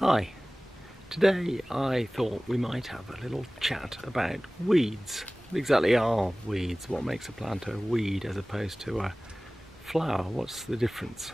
Hi, today I thought we might have a little chat about weeds. What exactly are weeds? What makes a plant a weed as opposed to a flower? What's the difference?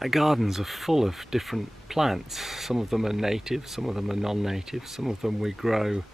Our gardens are full of different plants. Some of them are native, some of them are non-native, some of them we grow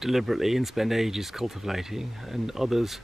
deliberately and spend ages cultivating, and others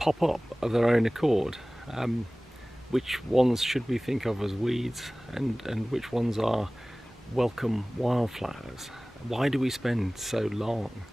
pop up of their own accord. Um, which ones should we think of as weeds and, and which ones are welcome wildflowers. Why do we spend so long,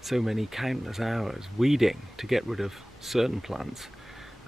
so many countless hours weeding to get rid of certain plants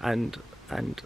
and, and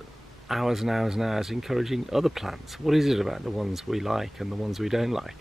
hours and hours and hours encouraging other plants? What is it about the ones we like and the ones we don't like?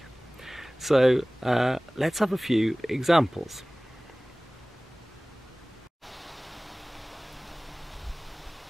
So uh, let's have a few examples.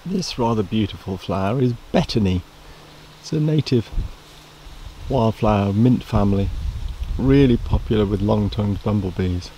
This rather beautiful flower is betony. It's a native wildflower mint family really popular with long-tongued bumblebees.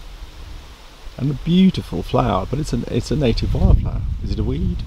And a beautiful flower but it's a, it's a native wildflower. Is it a weed?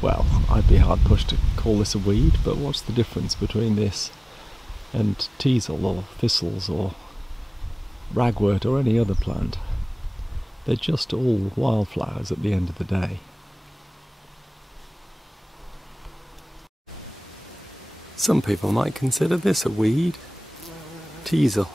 Well I'd be hard pushed to call this a weed but what's the difference between this and teasel or thistles or ragwort or any other plant? They're just all wildflowers at the end of the day Some people might consider this a weed. Teasel.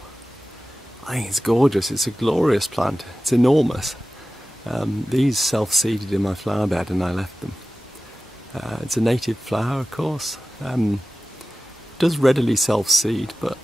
I think it's gorgeous. It's a glorious plant. It's enormous. Um, these self-seeded in my flower bed and I left them. Uh, it's a native flower, of course. Um, does readily self-seed, but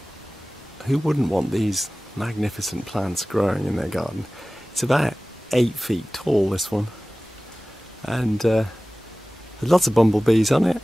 who wouldn't want these magnificent plants growing in their garden? It's about eight feet tall, this one. And uh, there's lots of bumblebees on it,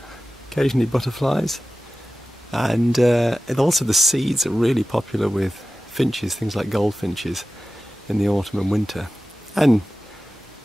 occasionally butterflies and uh, and also the seeds are really popular with finches, things like goldfinches, in the autumn and winter, and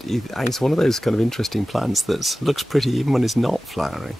it's one of those kind of interesting plants that looks pretty even when it's not flowering.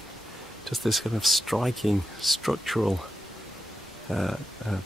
Just this kind of striking structural uh, uh,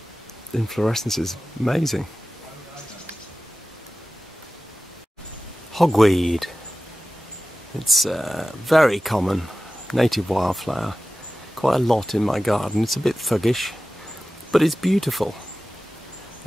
inflorescence is amazing. Hogweed. It's a very common native wildflower quite a lot in my garden. It's a bit thuggish, but it's beautiful.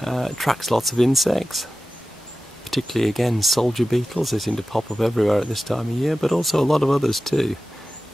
Uh, attracts lots of insects, particularly again soldier beetles. They seem to pop up everywhere at this time of year, but also a lot of others too.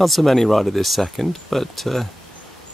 Not so many right at this second, but uh,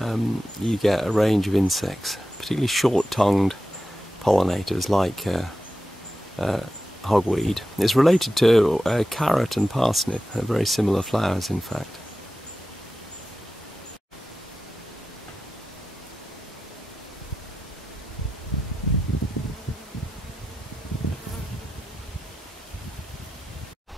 um, you get a range of insects, particularly short-tongued pollinators like uh, uh, hogweed. It's related to uh, carrot and parsnip, very similar flowers in fact.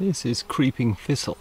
This is creeping thistle,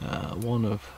uh, one of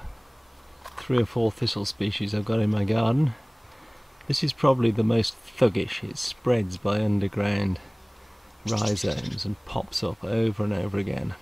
three or four thistle species I've got in my garden. This is probably the most thuggish. It spreads by underground rhizomes and pops up over and over again.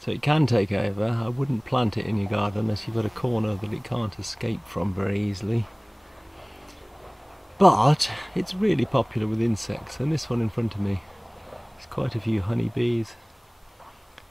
So it can take over. I wouldn't plant it in your garden unless you've got a corner that it can't escape from very easily. But it's really popular with insects and this one in front of me, there's quite a few honeybees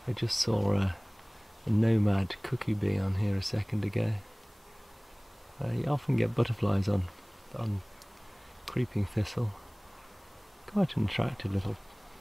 I just saw a, a nomad cuckoo bee on here a second ago. Uh, you often get butterflies on on creeping thistle. Quite an attractive little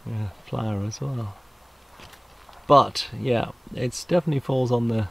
yeah, flower as well. But yeah, it definitely falls on the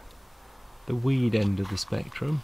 the weed end of the spectrum.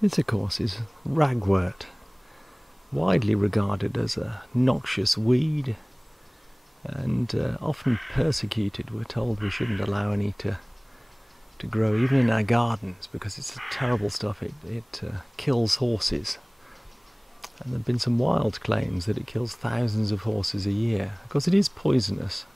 This of course is ragwort, widely regarded as a noxious weed and uh, often persecuted. We're told we shouldn't allow any to to grow even in our gardens because it's terrible stuff. It it uh, kills horses, and there've been some wild claims that it kills thousands of horses a year. Of course, it is poisonous,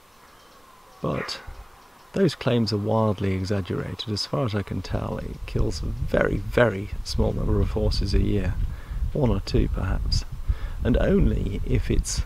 but those claims are wildly exaggerated. As far as I can tell, it kills a very, very small number of horses a year, one or two perhaps, and only if it's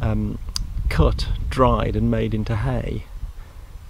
um, cut, dried and made into hay,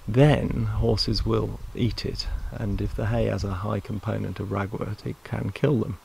then horses will eat it and if the hay has a high component of ragwort it can kill them.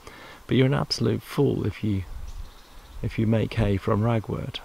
But you're an absolute fool if you if you make hay from ragwort.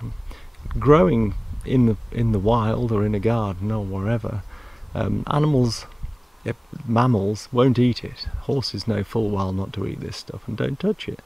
Growing in the in the wild or in a garden or wherever, um, animals, mammals won't eat it. Horses know full well not to eat this stuff and don't touch it,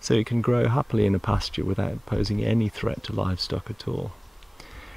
so it can grow happily in a pasture without posing any threat to livestock at all.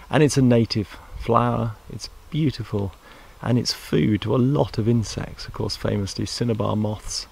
And it's a native flower. It's beautiful, and it's food to a lot of insects. Of course, famously cinnabar moths,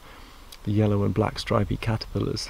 the yellow and black stripy caterpillars.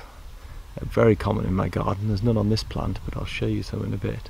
They're very common in my garden. There's none on this plant, but I'll show you some in a bit.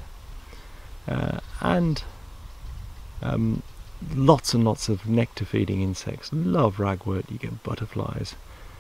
Uh, and um, lots and lots of nectar feeding insects. Love ragwort. You get butterflies.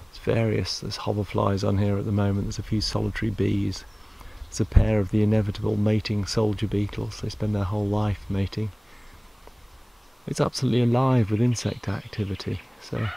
It's various. There's hoverflies on here at the moment. There's a few solitary bees. There's a pair of the inevitable mating soldier beetles. They spend their whole life mating. It's absolutely alive with insect activity. So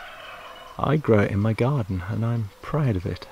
I grow it in my garden and I'm proud of it.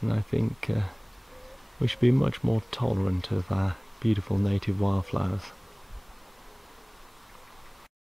And I think uh, we should be much more tolerant of our beautiful native wildflowers.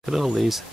Look at all these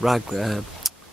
rag, uh,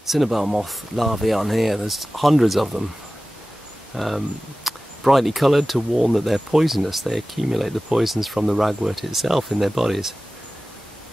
cinnabar moth larvae on here. There's hundreds of them. Um, brightly coloured to warn that they're poisonous. They accumulate the poisons from the ragwort itself in their bodies.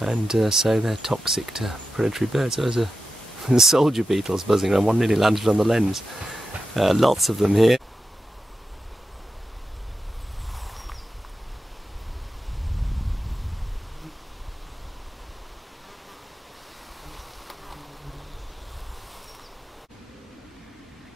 And uh, so they're toxic to predatory birds. There's a soldier beetles buzzing around. One nearly landed on the lens. Uh, lots of them here.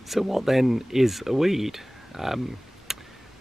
So what then is a weed? Um,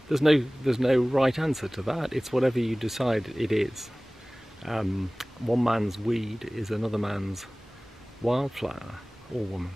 there's no there's no right answer to that. It's whatever you decide it is. Um, one man's weed is another man's wildflower or woman's.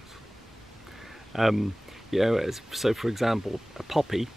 Um, you know, so for example, a poppy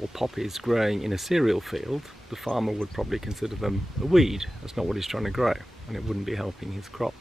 or poppies growing in a cereal field, the farmer would probably consider them a weed. That's not what he's trying to grow, and it wouldn't be helping his crop.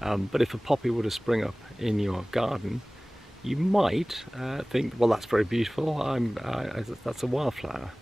Um, but if a poppy were to spring up in your garden, you might uh, think, well, that's very beautiful, I'm, uh, that's a wildflower.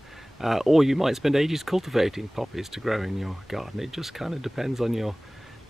Uh, or you might spend ages cultivating poppies to grow in your garden. It just kind of depends on your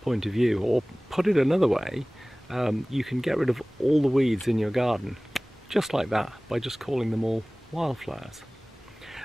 point of view. Or put it another way, um, you can get rid of all the weeds in your garden just like that by just calling them all wildflowers.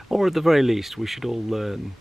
Or at the very least, we should all learn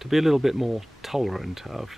to be a little bit more tolerant of,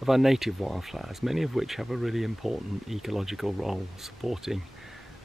of our native wildflowers, many of which have a really important ecological role supporting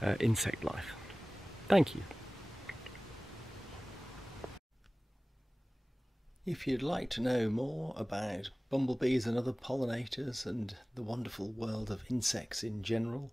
uh, insect life. Thank you. If you'd like to know more about bumblebees and other pollinators and the wonderful world of insects in general,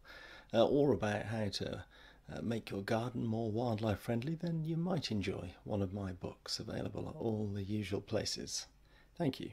uh, or about how to uh, make your garden more wildlife friendly, then you might enjoy one of my books available at all the usual places. Thank you.